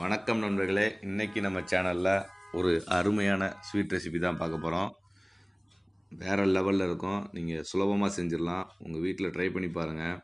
வணக்கம் நண்பர்களே. இன்றைக்கி நம்ம சேனலில் ஒரு அருமையான ஸ்வீட் ரெசிபி தான் பார்க்க போகிறோம் வேறு லெவலில் இருக்கும். நீங்கள் சுலபமாக செஞ்சிடலாம். உங்கள் வீட்டில் ட்ரை பண்ணி பாருங்கள்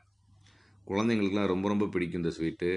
குழந்தைங்களுக்குலாம் ரொம்ப ரொம்ப பிடிக்கும் இந்த ஸ்வீட்டு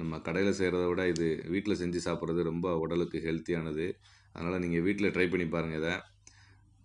நம்ம கடையில் செய்கிறத விட இது வீட்டில் செஞ்சு சாப்பிட்றது ரொம்ப உடலுக்கு ஹெல்த்தியானது அதனால் நீங்கள் வீட்டில் ட்ரை பண்ணி பாருங்கள் இதை.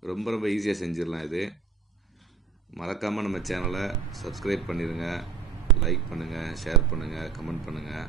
ரொம்ப ரொம்ப ஈஸியாக செஞ்சிடலாம் இது. மறக்காமல் நம்ம சேனலை சப்ஸ்கிரைப் பண்ணிடுங்க லைக் பண்ணுங்கள் ஷேர் பண்ணுங்கள் கமெண்ட் பண்ணுங்கள்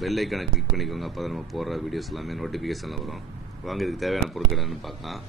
பெல் ஐக்கானை கிளிக் பண்ணிக்கோங்க. அப்போ தான் நம்ம போடுற வீடியோஸ் எல்லாமே நோட்டிஃபிகேஷனில் வரும். வாங்க இதுக்கு தேவையான பொருட்கள் என்னன்னு பார்க்கலாம்.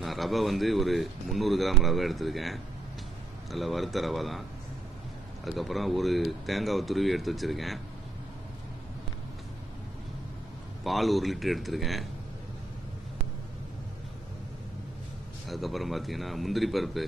நான் ரவை வந்து ஒரு முந்நூறு கிராம் ரவை எடுத்திருக்கேன். நல்ல வறுத்த ரவை தான். அதுக்கப்புறம் ஒரு தேங்காவை துருவி எடுத்து வச்சுருக்கேன். பால் ஒரு லிட்டர் எடுத்திருக்கேன். அதுக்கப்புறம் பார்த்தீங்கன்னா முந்திரி பருப்பு.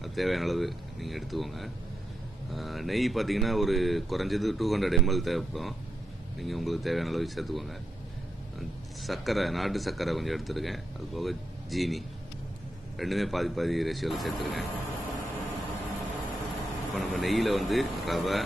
அது தேவையான அளவு நீங்கள் எடுத்துக்கோங்க. நெய் பார்த்தீங்கன்னா ஒரு குறைஞ்சது டூ ஹண்ட்ரட் எம்எல் தேவைப்படும். நீங்கள் உங்களுக்கு தேவையான அளவு சேர்த்துக்கோங்க. சர்க்கரை நாட்டு சர்க்கரை கொஞ்சம் எடுத்துருக்கேன். அது போக ஜீனி. ரெண்டுமே பாதி பாதி ரேஷியோவில் சேர்த்துருக்கேன் இப்போ நம்ம நெய்யில் வந்து ரவை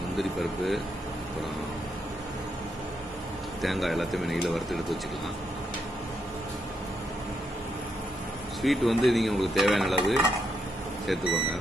முந்திரி பருப்பு அப்புறம் தேங்காய் எல்லாத்தையுமே நெய்யில் வறுத்து எடுத்து வச்சுக்கலாம். ஸ்வீட் வந்து நீங்கள் உங்களுக்கு தேவையான அளவு சேர்த்துக்கோங்க.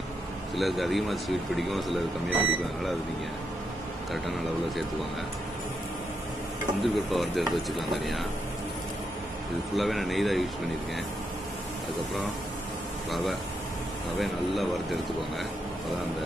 சிலருக்கு அதிகமாக ஸ்வீட் பிடிக்கும் சிலருக்கு கம்மியாக பிடிக்கும். அதனால் அது நீங்கள் கரெக்டான அளவில் சேர்த்துக்கோங்க. முந்திரி பருப்பை வறுத்து எடுத்து வச்சுக்கலாம் தனியாக இது ஃபுல்லாகவே நான் நெய் தான் யூஸ் பண்ணியிருக்கேன். அதுக்கப்புறம் ரவை. ரவை நல்லா வறுத்து எடுத்துக்கோங்க. அப்போ தான் அந்த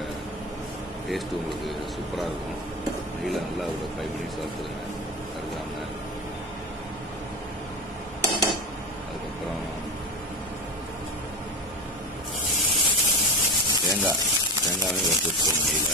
டேஸ்ட்டு உங்களுக்கு சூப்பராக இருக்கும். நெய்யில் நல்லா ஒரு ஃபைவ் மினிட்ஸ் வறுத்துருங்க கருகாம அதுக்கப்புறம் தேங்காய் தேங்காயும் வறுத்து போக முடியல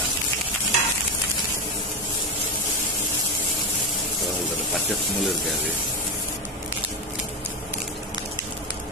பச்சை ஸ்மெல் இருக்காது.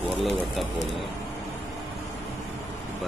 ஓரளவு வறுத்தா போதும். இப்போ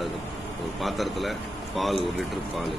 ஒரு பாத்திரத்தில் பால் ஒரு லிட்டர் பால்.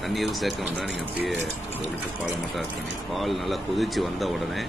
தண்ணி எதுவும் சேர்க்க வேண்டாம். நீங்கள் அப்படியே ஒரு லிட்டர் பாலை மட்டும் ஆட் பண்ணி பால் நல்லா கொதிச்சு வந்த உடனே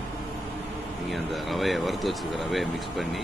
நீங்கள் அந்த ரவையை வறுத்து வச்சுருக்க ரவையை மிக்ஸ் பண்ணி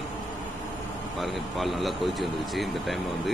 பாருங்கள் பால் நல்லா கொதிச்சு வந்துருச்சு. இந்த டைமில் வந்து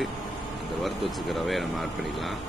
இந்த வறுத்து வச்சிருக்க ரவையை நம்ம ஆட் பண்ணிக்கலாம்.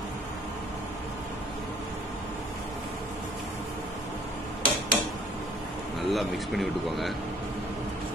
நல்லா மிக்ஸ் பண்ணி விட்டுக்கோங்க.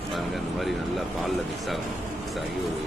பாருங்கள் இந்த மாதிரி நல்லா பாலில் மிக்ஸ் ஆகணும். மிக்ஸ் ஆகி ஒரு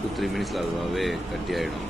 டூ த்ரீ மினிட்ஸில் அதுவாகவே கட்டி ஆகிடும்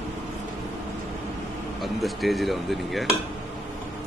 அந்த ஸ்டேஜில் வந்து நீங்கள்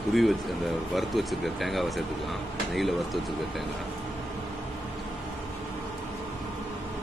துருவி வச்சு அந்த வறுத்து வச்சுருக்க தேங்காவை சேர்த்துக்கலாம். நெய்யில் வறுத்து வச்சுருக்க தேங்காய்.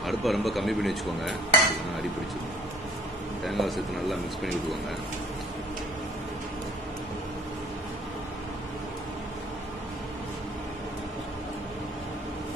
அடுப்பை ரொம்ப கம்மி பண்ணி வச்சுக்கோங்க. அடி பிடிச்சிடும் தேங்காய் சேர்த்து நல்லா மிக்ஸ் பண்ணி விட்டுக்கோங்க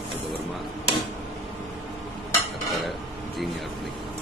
அதுக்கப்புறமா சர்க்கரை ஜீனி ஆட் பண்ணிக்கலாம்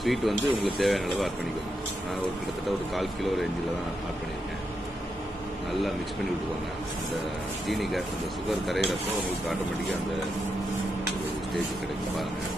ஸ்வீட் வந்து உங்களுக்கு தேவையான அளவு ஆட் பண்ணிக்கோங்க. நான் ஒரு கிட்டத்தட்ட ஒரு கால் கிலோ ரேஞ்சில் தான் ஆட் பண்ணியிருக்கேன். நல்லா மிக்ஸ் பண்ணி விட்டுக்கோங்க. அந்த ஜீனி கேஸ் அந்த சுகர் கரையிறப்போ உங்களுக்கு ஆட்டோமேட்டிக்காக அந்த ஒரு ஸ்டேஜ் கிடைக்கும். பாருங்கள்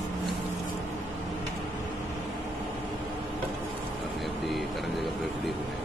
பாருங்க எப்படி கரைஞ்சதுக்கப்புறம் எப்படி இருக்குங்க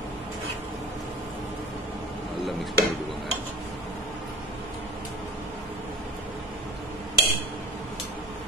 நல்லா மிக்ஸ் பண்ணி விட்டுக்கோங்க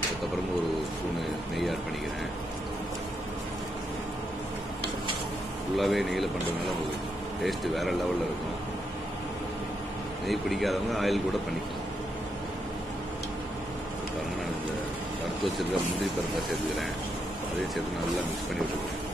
அதுக்கப்புறமா ஒரு ஸ்பூனு நெய் ஆட் பண்ணிக்கிறேன். ஃபுல்லாகவே நெய்யில் பண்ணுறதுனால உங்களுக்கு டேஸ்ட்டு வேறு லெவலில் இருக்கும். நெய் பிடிக்காதவங்க ஆயில் கூட பண்ணிக்கலாம். பாருங்க நான் இந்த வறுத்து வச்சுருக்க முந்திரி பருப்பை சேர்த்துக்கிறேன். அதையும் சேர்த்து நல்லா மிக்ஸ் பண்ணி விட்டுருக்கேன்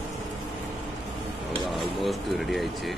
ஆல்மோஸ்ட் ரெடி ஆயிடுச்சு.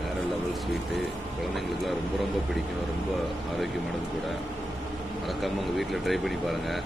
வேறு லெவல் ஸ்வீட்டு குழந்தைங்களுக்குலாம் ரொம்ப ரொம்ப பிடிக்கும். ரொம்ப ஆரோக்கியமானது கூட. மறக்காமல் உங்கள் வீட்டில் ட்ரை பண்ணி பாருங்கள்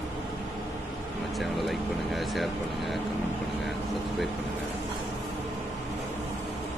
நம்ம சேனலை லைக் பண்ணுங்கள் ஷேர் பண்ணுங்கள் கமெண்ட் பண்ணுங்கள் சப்ஸ்கிரைப் பண்ணுங்கள்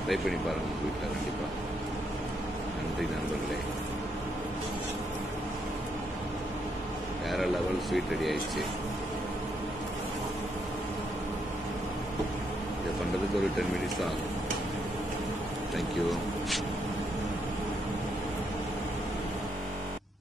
ட்ரை பண்ணி பாருங்கள் உங்கள் வீட்டில் கண்டிப்பாக நன்றி நண்பர்களே. வேற லெவல் ஸ்வீட் ரெடி ஆயிடுச்சு. பண்ணுறதுக்கு ஒரு டென் மினிட்ஸ் ஆகும். தேங்க்யூ